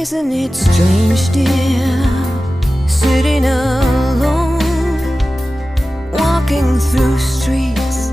It's strange, dear, sitting alone, walking through streets,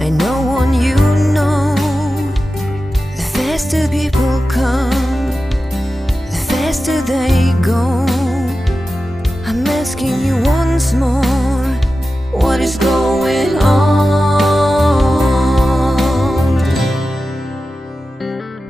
and no one you know. The faster people come, the faster they go. I'm asking you once more,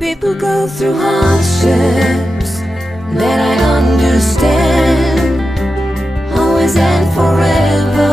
People go through hardships that I understand. Always and forever,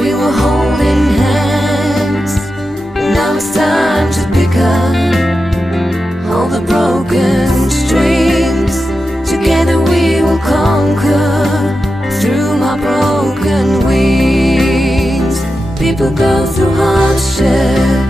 we were holding hands. Now it's time to pick up all the broken strings. Together we will conquer through my broken wings. People go through hardships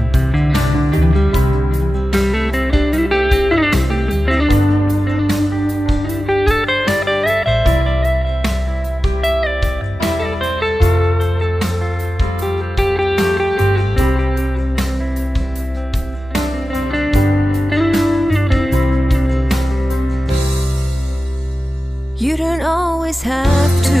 You don't always have to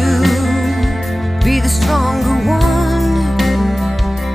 be the stronger one,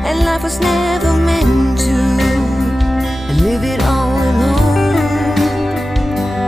and life was never meant to live it all alone.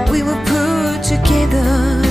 We were put together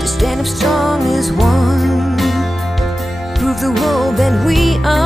to stand up strong as one, prove the world that we are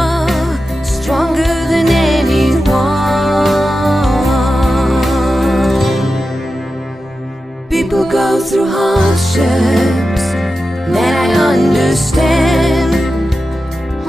through hardships that I understand.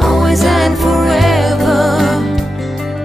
Always and forever,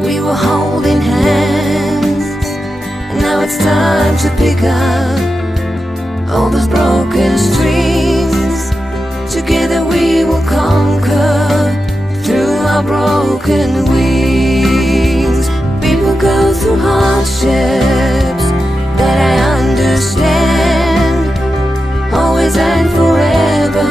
we were holding hands. And now it's time to pick up all those broken strings. Together we will conquer through our broken wings.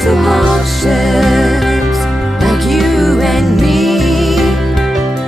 Through hardships like you and me,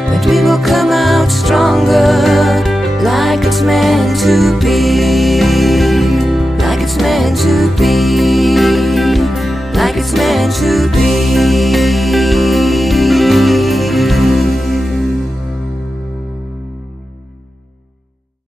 but we will come out stronger like it's meant to be. Like it's meant to be. Like it's meant to be.